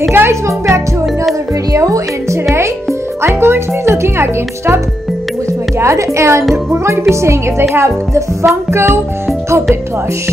Hey guys, welcome back to another video, and today I'm going to be looking at GameStop with my dad, and we're going to be seeing if they have the Funko Puppet plush.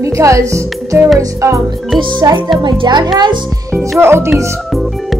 Because there was um, this site that my dad has, it's where all these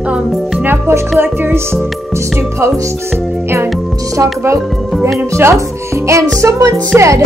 um, FNAF plush collectors just do posts and just talk about random stuff. And someone said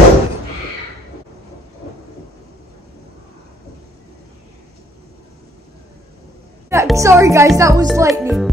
Sorry guys, that was lightning.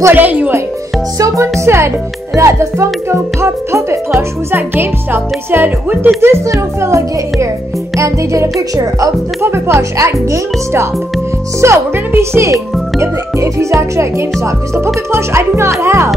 But anyway, someone said that the Funko Pop Puppet plush was at GameStop. They said, when did this little fella get here? And they did a picture of the Puppet plush at GameStop. So, we're going to be seeing if, if he's actually at GameStop. Because the Puppet plush I do not have.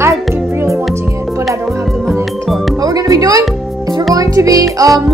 I've been really wanting it, but I don't have the money for it. What we're going to be doing is we're going to be, um,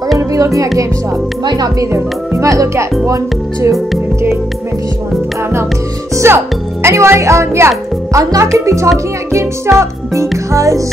we're going to be looking at GameStop. Might not be there though. You might look at one, two, maybe just one. I don't know. So, anyway, um, yeah, I'm not gonna be talking at GameStop because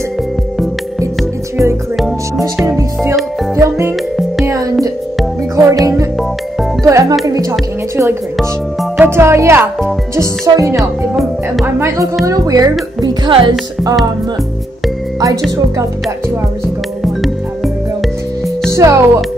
it's it's really cringe. I'm just gonna be fil filming and recording, but I'm not gonna be talking. It's really cringe. But uh, yeah, just so you know, if i might look a little weird because um, I just woke up about two hours ago one hour ago. So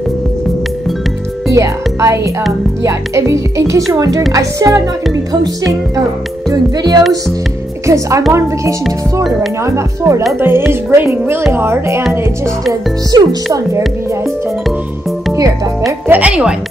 yeah, I, um, yeah, you, in case you're wondering, I said I'm not going to be posting or doing videos because I'm on vacation to Florida right now. I'm at Florida, but it is raining really hard and it's just a huge thunder if you guys didn't hear it back there. But anyway,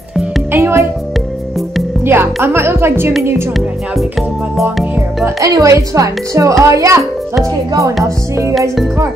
anyway, yeah, I might look like Jimmy Neutron right now because of my long hair. But anyway, it's fine. So, uh, yeah, let's get going. I'll see you guys in the car.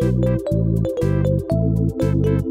Thank you.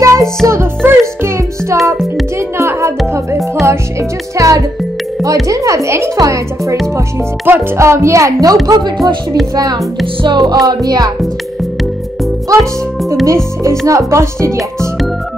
Guys, so the first GameStop did not have the puppet plush. It just had, well, it didn't have any Five Nights at Freddy's plushies. But, um, yeah, no puppet plush to be found. So, um, yeah. But the myth is not busted yet.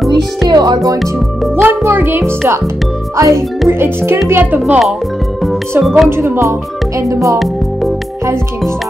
We still are going to one more GameStop. I, it's gonna be at the mall. So we're going to the mall, and the mall has GameStop.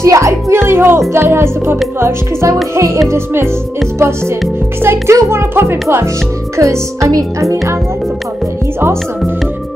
So yeah, I really hope that it has the puppet plush, because I would hate if this myth is busted. Because I do want a puppet plush. Because, I mean, I mean, I like the puppet. He's awesome.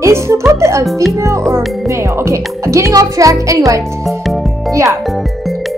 Is the puppet a female or a male? Okay, getting off track. Anyway, yeah.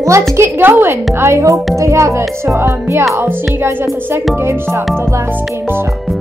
Let's get going. I hope they have it. So, um, yeah, I'll see you guys at the second GameStop, the last GameStop.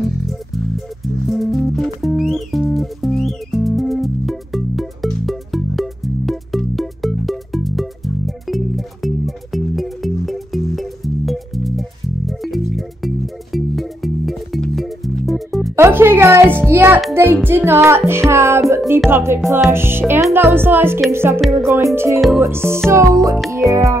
Okay guys, yeah, they did not have the puppet plush, and that was the last GameStop we were going to, so yeah,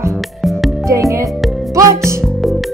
dang it. But,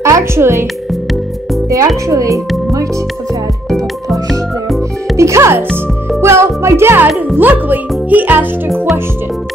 actually, they actually might have had a puppet plush there, because, well, my dad, luckily, he asked a question.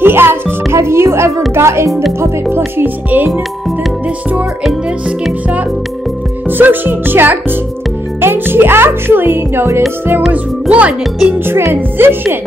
He asked, have you ever gotten the puppet plushies in the, this store, in this GameStop? So she checked, she actually noticed there was one in transition.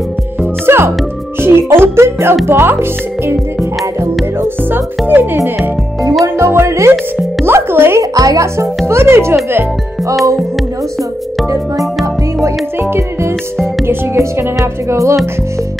So she opened a box and it had a little something in it. You want to know what it is? Luckily, I got some footage of it. Oh, who knows though? It might not be what you're thinking it is. I guess you're just gonna have to go look.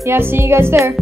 Yeah, see you guys there.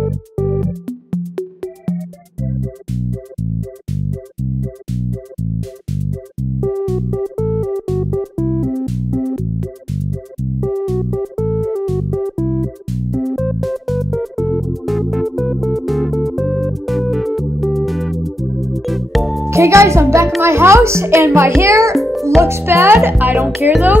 Okay guys, I'm back at my house and my hair looks bad. I don't care though.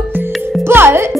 But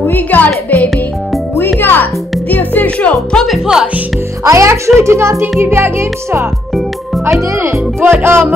we got it, baby. We got the official puppet plush. I actually did not think you'd be at GameStop. I didn't. But um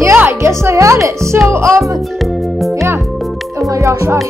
yeah, I guess I had it. So um yeah. Oh my gosh, I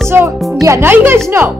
so yeah, now you guys know.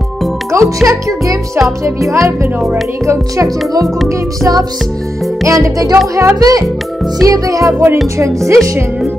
Go check your GameStops if you haven't been already. Go check your local GameStops and if they don't have it, see if they have one in transition.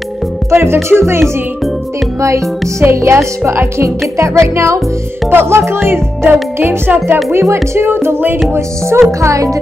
But if they're too lazy, they might say yes, but I can't get that right now. But luckily, the GameStop that we went to, the lady was so kind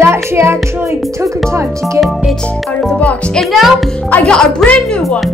that she actually took her time to get it out of the box. And now, I got a brand new one.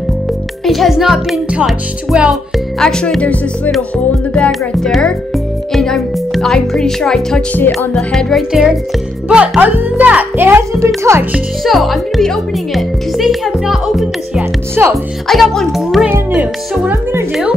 It has not been touched. Well, actually, there's this little hole in the bag right there. And I'm, I'm pretty sure I touched it on the head right there. But other than that, it hasn't been touched. So I'm going to be opening it because they have not opened this yet. So I got one brand new. So what I'm going to do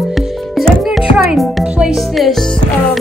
is I'm going to try and place this um,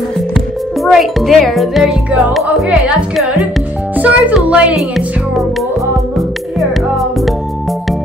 right there. There you go. Okay, that's good. Sorry if the lighting is horrible. Um, here, um,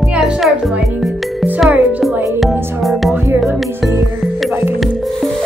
yeah, sorry if the lighting, sorry if the lighting is horrible. Here, let me see here if I can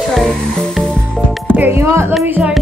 try. Here, you want? Let me try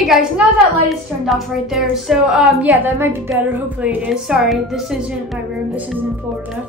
Okay guys, now that light is turned off right there, so um, yeah, that might be better, hopefully it is. Sorry, this isn't my room, this is in Florida.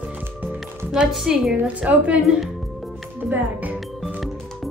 Let's see here, let's open the bag.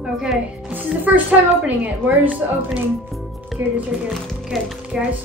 Okay, this is the first time opening it. Where's the opening? Here it is right here. Okay, guys,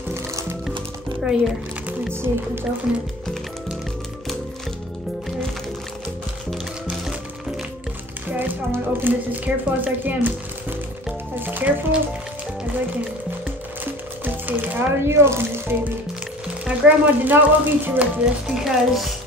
right here. Let's see, let's open it. Okay. Guys, I want to open this as careful as I can. As careful as I can. Let's see, how do you open this baby? My grandma did not want me to rip this because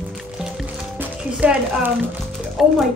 she said, um, oh my,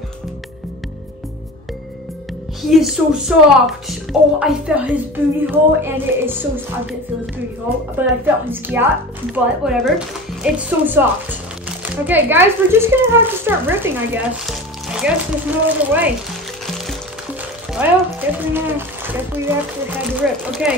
he is so soft. Oh, I felt his booty hole and it is so, soft. I didn't feel his booty hole, but I felt his cat, but whatever. It's so soft. Okay, guys, we're just gonna have to start ripping, I guess. I guess there's no other way. Well, guess guess we have to have to rip. Okay,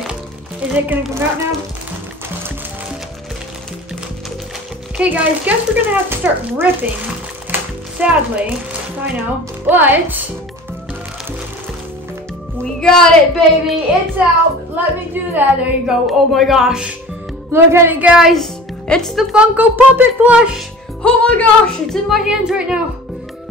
is it gonna come out now? Okay, guys, guess we're gonna have to start ripping. Sadly, I know, but we got it, baby. It's out. Let me do that. There you go. Oh my gosh, look at it, guys. It's the Funko Puppet Plush. Oh my gosh, it's in my hands right now.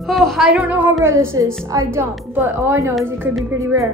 Oh, I don't know how rare this is. I don't, but all I know is it could be pretty rare.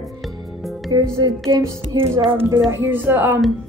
Here's the games. Here's um. Here's the um.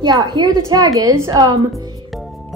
Yeah, here the tag is. Um,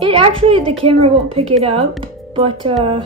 it actually the camera won't pick it up, but uh.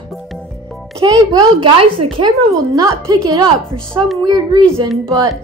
Okay, well guys, the camera will not pick it up for some weird reason, but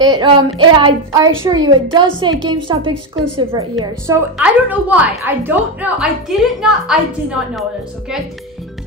it um it, I I assure you it does say GameStop exclusive right here. So I don't know why. I don't know. I didn't not I did not know this. Okay.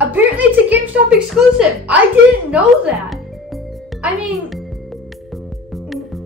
Apparently it's a GameStop exclusive. I didn't know that. I mean,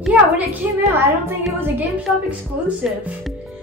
yeah, when it came out, I don't think it was a GameStop exclusive.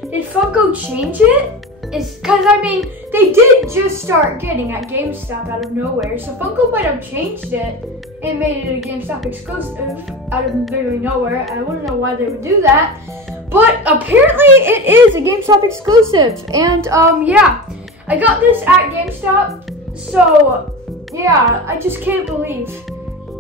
Did Funko change it? Is because I mean they did just start getting at GameStop out of nowhere, so Funko might have changed it and made it a GameStop exclusive out of literally nowhere. I wouldn't know why they would do that, but apparently it is a GameStop exclusive, and um yeah, I got this at GameStop, so yeah, I just can't believe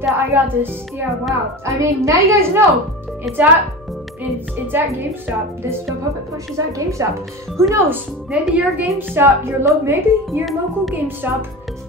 that I got this. Yeah, wow. I mean, now you guys know it's at it's it's at GameStop. This the puppet plush is at GameStop. Who knows? Maybe your GameStop, your lo maybe your local GameStop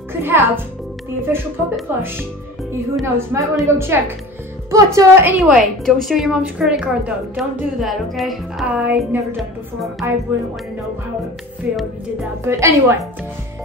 could have the official puppet plush. who knows? Might want to go check. But uh, anyway, don't steal your mom's credit card though. Don't do that, okay? I've never done it before. I wouldn't want to know how it feel if you did that. But anyway,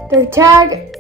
the tag,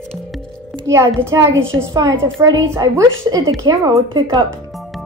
yeah, the tag is just fine. It's a Freddy's. I wish the camera would pick up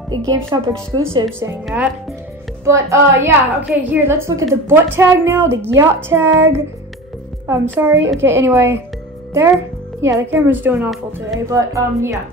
the GameStop exclusive saying that. But uh, yeah, okay, here, let's look at the butt tag now, the yacht tag. I'm sorry, okay, anyway, there. Yeah, the camera's doing awful today, but um, yeah.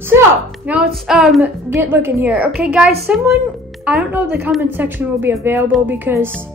So, now let's um, get looking here. Okay, guys, someone, I don't know the comment section will be available because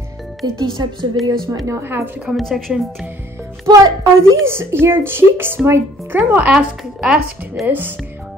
these types of videos might not have the comment section. But are these your cheeks? My grandma asked asked this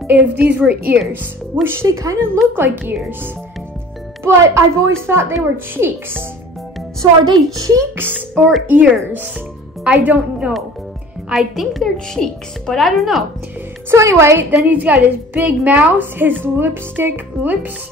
if these were ears, which they kind of look like ears but I've always thought they were cheeks. So are they cheeks or ears? I don't know. I think they're cheeks, but I don't know. So anyway, then he's got his big mouth, his lipstick lips,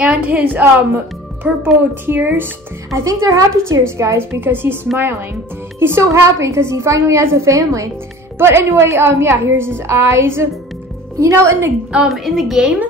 and his um purple tears. I think they're happy tears, guys, because he's smiling. He's so happy because he finally has a family. But anyway, um, yeah, here's his eyes. You know, in the um in the game,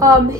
um,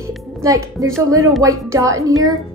like there's a little white dot in here.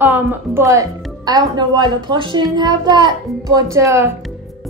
Um, but I don't know why the plush didn't have that, but uh,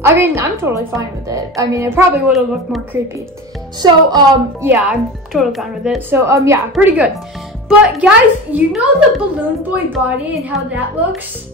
I mean, I'm totally fine with it. I mean, it probably would have looked more creepy. So, um, yeah, I'm totally fine with it. So, um, yeah, pretty good. But guys, you know the Balloon Boy body and how that looks?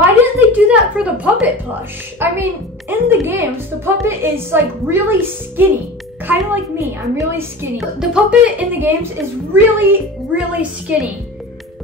Why didn't they do that for the puppet plush? I mean, in the games, the puppet is like really skinny kind of like me. I'm really skinny. The puppet in the games is really, really skinny.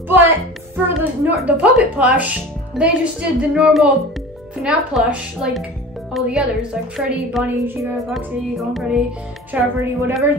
But for the the puppet plush, they just did the normal FNAF plush, like all the others, like Freddy, Bonnie, Chica, Foxy, Golden Freddy, Shadow Freddy, whatever.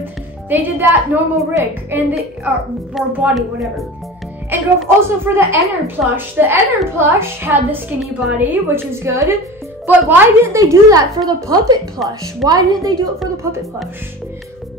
They did that normal rig, and they, uh, or body, whatever. And also for the Ennard plush, the Ennard plush had the skinny body, which is good. But why didn't they do that for the puppet plush? Why didn't they do it for the puppet plush?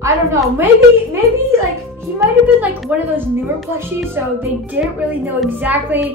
I don't know. Maybe, maybe like he might have been like one of those newer plushies, so they didn't really know exactly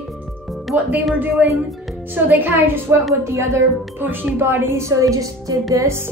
what they were doing. So they kind of just went with the other pushy body, so they just did this.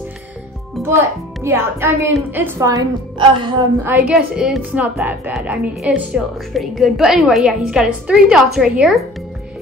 But yeah, I mean, it's fine. Um, I guess it's not that bad. I mean, it still looks pretty good. But anyway, yeah, he's got his three dots right here.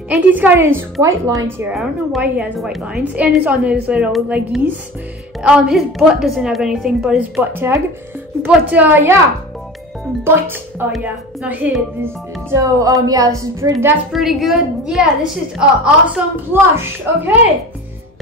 And he's got his white lines here. I don't know why he has white lines. And it's on his little leggies. Um, his butt doesn't have anything but his butt tag. But, uh, yeah. But, oh, yeah, not his. So, um, yeah, this is pretty, that's pretty good. Yeah, this is, uh, awesome plush. Okay.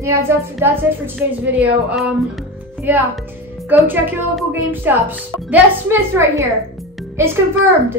Yeah, that's, that's it for today's video. Um, yeah. Go check your local GameStops. That Smith right here is confirmed.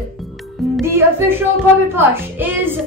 The official puppet plush is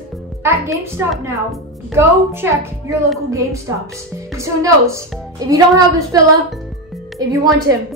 at GameStop now. Go check your local GameStops. Who knows, if you don't have this fella, if you want him,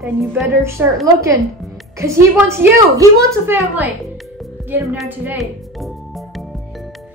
then you better start looking. Because he wants you. He wants a family. Get him now today.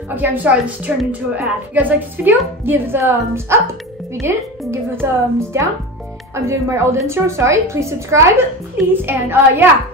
Okay, I'm sorry, this turned into an ad. You guys like this video, give a thumbs up. If you didn't, give a thumbs down. I'm doing my old intro, sorry. Please subscribe, please. And uh, yeah,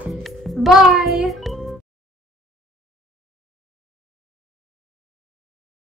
bye.